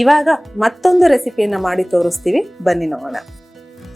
ಇವಾಗ ಮತ್ತೊಂದು ರೆಸಿಪಿಯನ್ನ ಮಾಡಿ ತೋರಿಸ್ತೀವಿ. ಬನ್ನಿ ನೋಡೋಣ.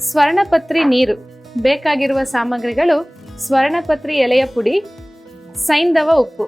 ಸ್ವರ್ಣಪತ್ರಿ ನೀರು. ಬೇಕಾಗಿರುವ ಸಾಮಗ್ರಿಗಳು ಸ್ವರ್ಣಪತ್ರಿ ಎಲೆಯ ಪುಡಿ ಸೈಂಧವ ಉಪ್ಪು.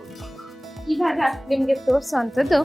ಇವಾಗ ನಿಮಗೆ ತೋರಿಸುವಂಥದ್ದು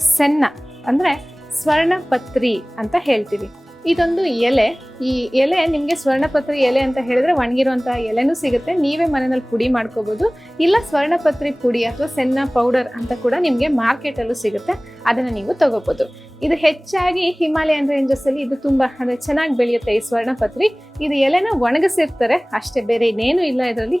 ಸೆನ್ನ, ಅಂದರೆ ಸ್ವರ್ಣಪತ್ರಿ ಅಂತ ಹೇಳ್ತೀವಿ. ಇದೊಂದು ಎಲೆ. ಈ ಎಲೆ ನಿಮಗೆ ಸ್ವರ್ಣಪತ್ರಿ ಎಲೆ ಅಂತ ಹೇಳಿದ್ರೆ ಒಣಗಿರುವಂತಹ ಎಲೆನೂ ಸಿಗುತ್ತೆ. ನೀವೇ ಮನೆಯಲ್ಲಿ ಪುಡಿ ಮಾಡ್ಕೋಬಹುದು ಇಲ್ಲ ಸ್ವರ್ಣಪತ್ರಿ ಪುಡಿ ಅಥವಾ ಸೆನ್ನ ಪೌಡರ್ ಅಂತ ಕೂಡ ನಿಮಗೆ ಮಾರ್ಕೆಟಲ್ಲೂ ಸಿಗುತ್ತೆ. ಅದನ್ನು ನೀವು ತಗೋಬಹುದು ಇದು ಹೆಚ್ಚಾಗಿ ಹಿಮಾಲಯನ್ ರೇಂಜಸ್ ಅಲ್ಲಿ ಇದು ತುಂಬಾ ಅಂದ್ರೆ ಚೆನ್ನಾಗಿ ಬೆಳೆಯುತ್ತೆ ಈ ಸ್ವರ್ಣಪತ್ರಿ. ಇದು ಎಲೆನ ಒಣಗಿಸಿರ್ತಾರೆ, ಅಷ್ಟೇ ಬೇರೆ ಇನ್ನೇನು ಇಲ್ಲ ಇದರಲ್ಲಿ,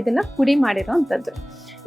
ಇದನ್ನ ಪುಡಿ ಮಾಡಿರೋಂಥದ್ದು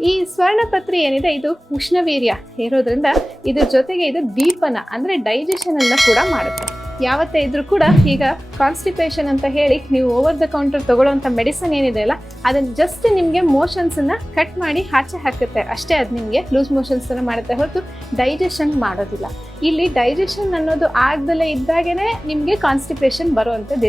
ಈ ಸ್ವರ್ಣಪತ್ರಿ ಏನಿದೆ, ಇದು ಉಷ್ಣವೀರ್ಯ ಇರೋದ್ರಿಂದ ಇದ್ರ ಜೊತೆಗೆ ಇದು ದೀಪನ ಅಂದ್ರೆ ಡೈಜೆಷನ್ ಅನ್ನ ಕೂಡ ಮಾಡುತ್ತೆ. ಯಾವತ್ತೇ ಇದ್ರೂ ಕೂಡ ಈಗ ಕಾನ್ಸ್ಟಿಪೇಷನ್ ಅಂತ ಹೇಳಿ ನೀವು ಓವರ್ ದ ಕೌಂಟರ್ ತಗೊಳ್ಳೋಂಥ ಮೆಡಿಸನ್ ಏನಿದೆ ಅಲ್ಲ, ಅದನ್ನ ಜಸ್ಟ್ ನಿಮಗೆ ಮೋಷನ್ಸ್ ಅನ್ನ ಕಟ್ ಮಾಡಿ ಆಚೆ ಹಾಕುತ್ತೆ. ಅಷ್ಟೇ ಅದು ನಿಮಗೆ ಲೂಸ್ ಮೋಷನ್ಸ್ ಅನ್ನ ಮಾಡುತ್ತೆ ಹೊರತು ಡೈಜೆಷನ್ ಮಾಡೋದಿಲ್ಲ. ಇಲ್ಲಿ ಡೈಜೆಷನ್ ಅನ್ನೋದು ಆಗ್ದಲೇ ಇದ್ದಾಗೇನೆ ನಿಮಗೆ ಕಾನ್ಸ್ಟಿಪೇಷನ್ ಬರುವಂಥದ್ದು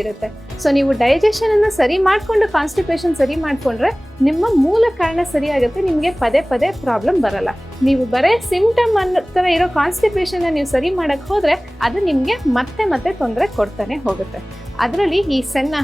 ಇರುತ್ತೆ ಸೊ ನೀವು ಡೈಜೆಷನ್ ಅನ್ನ ಸರಿ ಮಾಡ್ಕೊಂಡು ಕಾನ್ಸ್ಟಿಪೇಷನ್ ಸರಿ ಮಾಡ್ಕೊಂಡ್ರೆ ನಿಮ್ಮ ಮೂಲ ಕಾರಣ ಸರಿಯಾಗುತ್ತೆ, ನಿಮಗೆ ಪದೇ ಪದೇ ಪ್ರಾಬ್ಲಮ್ ಬರಲ್ಲ. ನೀವು ಬರೇ ಸಿಂಪ್ಟಮ್ ಅನ್ನೋ ಥರ ಇರೋ ಕಾನ್ಸ್ಟಿಪೇಷನ್ನ ನೀವು ಸರಿ ಮಾಡೋಕ್ಕೆ ಹೋದರೆ ಅದು ನಿಮಗೆ ಮತ್ತೆ ಮತ್ತೆ ತೊಂದರೆ ಕೊಡ್ತಾನೆ ಹೋಗುತ್ತೆ. ಅದರಲ್ಲಿ ಈ ಸಣ್ಣ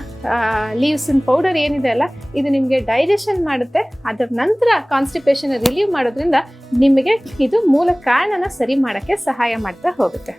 ಲೀವ್ಸಿನ ಪೌಡರ್ ಏನಿದೆ ಅಲ್ಲ, ಇದು ನಿಮಗೆ ಡೈಜೆಷನ್ ಮಾಡುತ್ತೆ. ಅದರ ನಂತರ ಕಾನ್ಸ್ಟಿಪೇಷನ್ ರಿಲೀವ್ ಮಾಡೋದ್ರಿಂದ ನಿಮಗೆ ಇದು ಮೂಲ ಕಾರಣನ ಸರಿ ಮಾಡೋಕ್ಕೆ ಸಹಾಯ ಮಾಡ್ತಾ ಹೋಗುತ್ತೆ.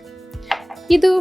ಇದು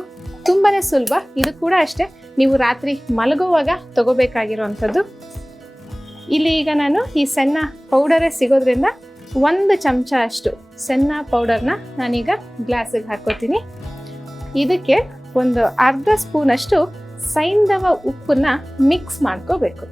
ತುಂಬಾ ಸುಲಭ. ಇದು ಕೂಡ ಅಷ್ಟೇ. ನೀವು ರಾತ್ರಿ ಮಲಗುವಾಗ ತಗೋಬೇಕಾಗಿರುವಂಥದ್ದು. ಇಲ್ಲಿ ಈಗ ನಾನು ಈ ಸಣ್ಣ ಪೌಡರೇ ಸಿಗೋದ್ರಿಂದ ಒಂದು ಚಮಚ ಅಷ್ಟು ಸಣ್ಣ ಪೌಡರ್ನ ನಾನೀಗ ಗ್ಲಾಸಿಗೆ ಹಾಕೋತೀನಿ ಇದಕ್ಕೆ ಒಂದು ಅರ್ಧ ಸ್ಪೂನಷ್ಟು ಸೈಂಧವ ಉಪ್ಪನ್ನ ಮಿಕ್ಸ್ ಮಾಡ್ಕೋಬೇಕು.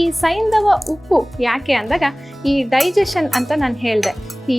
ಈ ಸೈಂಧವ ಉಪ್ಪು ಯಾಕೆ ಅಂದಾಗ ಈ ಡೈಜೆಷನ್ ಅಂತ ನಾನು ಹೇಳಿದೆ. ಈ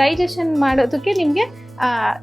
ಡೈಜೆಷನ್ ಮಾಡೋದಕ್ಕೆ ನಿಮಗೆ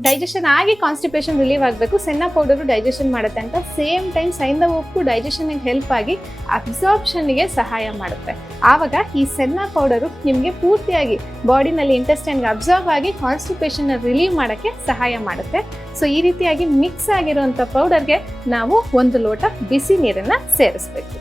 ಡೈಜೆಷನ್ ಆಗಿ ಕಾನ್ಸ್ಟಿಪೇಷನ್ ರಿಲೀವ್ ಆಗಬೇಕು. ಸೆನ್ನ ಪೌಡರು ಡೈಜೆಷನ್ ಮಾಡುತ್ತೆ ಅಂತ ಸೇಮ್ ಟೈಮ್ ಸೈಂಧವ ಉಪ್ಪು ಡೈಜೆಷನ್ಗೆ ಹೆಲ್ಪ್ ಆಗಿ ಅಬ್ಸಾರ್ಪ್ಷನ್ಗೆ ಸಹಾಯ ಮಾಡುತ್ತೆ. ಆವಾಗ ಈ ಸೆನ್ನ ಪೌಡರು ನಿಮಗೆ ಪೂರ್ತಿಯಾಗಿ ಬಾಡಿನಲ್ಲಿ ಇಂಟೆಸ್ಟೈನ್ಗೆ ಅಬ್ಸಾರ್ಬ್ ಆಗಿ ಕಾನ್ಸ್ಟಿಪೇಷನ್ನ ರಿಲೀವ್ ಮಾಡೋಕ್ಕೆ ಸಹಾಯ ಮಾಡುತ್ತೆ. ಸೊ ಈ ರೀತಿಯಾಗಿ ಮಿಕ್ಸ್ ಆಗಿರುವಂಥ ಪೌಡರ್ಗೆ ನಾವು ಒಂದು ಲೋಟ ಬಿಸಿ ನೀರನ್ನು ಸೇರಿಸ್ಬೇಕು.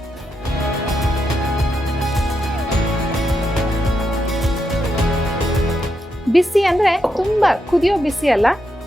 ಬಿಸಿ ಅಂದರೆ ತುಂಬ ಕುದಿಯೋ ಬಿಸಿ ಅಲ್ಲ,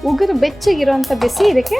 ಉಗುರು ಬೆಚ್ಚಗಿರೋಂಥ ಬಿಸಿ ಇದಕ್ಕೆ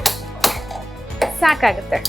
ಸಾಕಾಗುತ್ತೆ.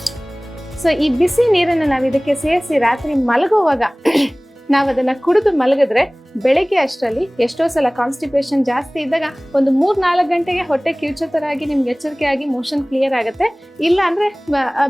ಸೊ ಈ ಬಿಸಿ ನೀರನ್ನು ನಾವು ಇದಕ್ಕೆ ಸೇರಿಸಿ ರಾತ್ರಿ ಮಲಗುವಾಗ ನಾವು ಅದನ್ನು ಕುಡಿದು ಮಲಗಿದ್ರೆ ಬೆಳಗ್ಗೆ ಅಷ್ಟರಲ್ಲಿ ಎಷ್ಟೋ ಸಲ ಕಾನ್ಸ್ಟಿಪೇಷನ್ ಜಾಸ್ತಿ ಇದ್ದಾಗ ಒಂದು ಮೂರು ನಾಲ್ಕು ಗಂಟೆಗೆ ಹೊಟ್ಟೆ ಕಿರುಚತರಾಗಿ ನಿಮ್ಗೆ ಎಚ್ಚರಿಕೆಯಾಗಿ ಮೋಷನ್ ಕ್ಲಿಯರ್ ಆಗುತ್ತೆ. ಇಲ್ಲ ಅಂದರೆ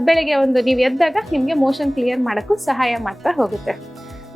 ಬೆಳಗ್ಗೆ ಒಂದು ನೀವು ಎದ್ದಾಗ ನಿಮಗೆ ಮೋಷನ್ ಕ್ಲಿಯರ್ ಮಾಡೋಕ್ಕೂ ಸಹಾಯ ಮಾಡ್ತಾ ಹೋಗುತ್ತೆ.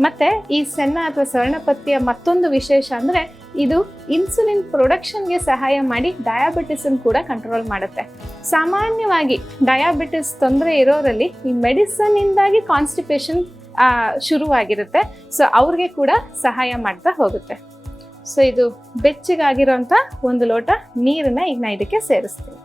ಮತ್ತೆ ಈ ಸಣ್ಣ ಅಥವಾ ಸ್ವರ್ಣಪತ್ತಿಯ ಮತ್ತೊಂದು ವಿಶೇಷ ಅಂದ್ರೆ ಇದು ಇನ್ಸುಲಿನ್ ಪ್ರೊಡಕ್ಷನ್ಗೆ ಸಹಾಯ ಮಾಡಿ ಡಯಾಬಿಟಿಸನ್ನು ಕೂಡ ಕಂಟ್ರೋಲ್ ಮಾಡುತ್ತೆ. ಸಾಮಾನ್ಯವಾಗಿ ಡಯಾಬಿಟಿಸ್ ತೊಂದರೆ ಇರೋರಲ್ಲಿ ಈ ಮೆಡಿಸನ್ ಇಂದಾಗಿ ಕಾನ್ಸ್ಟಿಪೇಷನ್ ಶುರುವಾಗಿರುತ್ತೆ. ಸೊ ಅವ್ರಿಗೆ ಕೂಡ ಸಹಾಯ ಮಾಡ್ತಾ ಹೋಗುತ್ತೆ. ಸೊ ಇದು ಬೆಚ್ಚಗಾಗಿರೋಂಥ ಒಂದು ಲೋಟ ನೀರನ್ನ ಈಗ ನಾ ಇದಕ್ಕೆ ಸೇರಿಸ್ತೀನಿ.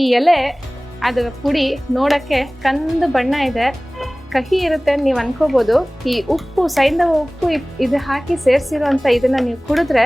ಈ ಎಲೆ ಅದರ ಪುಡಿ ನೋಡಕ್ಕೆ ಕಂದು ಬಣ್ಣ ಇದೆ. ಕಹಿ ಇರುತ್ತೆ ಅಂತ ನೀವು ಅನ್ಕೋಬಹುದು ಈ ಉಪ್ಪು ಸೈಂಧವ ಉಪ್ಪು ಇದು ಹಾಕಿ ಸೇರಿಸಿರುವಂತ ಇದನ್ನ ನೀವು ಕುಡಿದ್ರೆ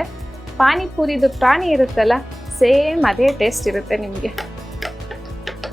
ಪಾನಿಪುರಿದು ಪ್ರಾಣಿ ಇರುತ್ತಲ್ಲ, ಸೇಮ್ ಅದೇ ಟೇಸ್ಟ್ ಇರುತ್ತೆ ನಿಮಗೆ.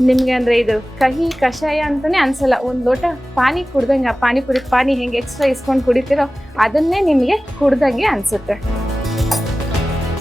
ನಿಮ್ಗೆ ಅಂದ್ರೆ ಇದು ಕಹಿ, ಕಷಾಯ ಅಂತಾನೆ ಅನ್ಸಲ್ಲ, ಒಂದ್ ಲೋಟ ಪಾನಿ ಕುಡ್ದಂಗೆ ಪಾನಿಪುರಿ ಪಾನಿ ಹೆಂಗೆ ಎಕ್ಸ್ಟ್ರಾ ಇಸ್ಕೊಂಡು ಕುಡಿತೀರೋ ಅದನ್ನೇ ನಿಮಗೆ ಕುಡ್ದಂಗೆ ಅನ್ಸುತ್ತೆ.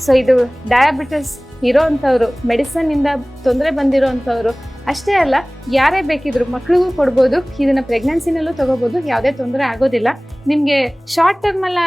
ಸೊ ಇದು ಡಯಾಬಿಟಿಸ್ ಇರೋವಂಥವ್ರು ಮೆಡಿಸನ್ ಇಂದ ತೊಂದರೆ ಬಂದಿರೋವಂಥವ್ರು ಅಷ್ಟೇ ಅಲ್ಲ, ಯಾರೇ ಬೇಕಿದ್ರು ಮಕ್ಕಳಿಗೂ ಕೊಡ್ಬೋದು, ಇದನ್ನ ಪ್ರೆಗ್ನೆನ್ಸಿನಲ್ಲೂ ತಗೋಬಹುದು ಯಾವುದೇ ತೊಂದರೆ ಆಗೋದಿಲ್ಲ. ನಿಮಗೆ ಶಾರ್ಟ್ ಟರ್ಮ್ ಅಲ್ಲ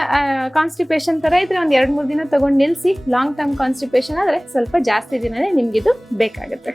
ಕಾನ್ಸ್ಟಿಪೇಷನ್ ತರ ಇದ್ರೆ ಒಂದ್ ಎರಡ್ ಮೂರು ದಿನ ತಗೊಂಡು ನಿಲ್ಸಿ ಲಾಂಗ್ ಟರ್ಮ್ ಕಾನ್ಸ್ಟಿಪೇಷನ್ ಆದ್ರೆ ಸ್ವಲ್ಪ ಜಾಸ್ತಿ ದಿನನೇ ನಿಮ್ಗಿದು ಬೇಕಾಗುತ್ತೆ.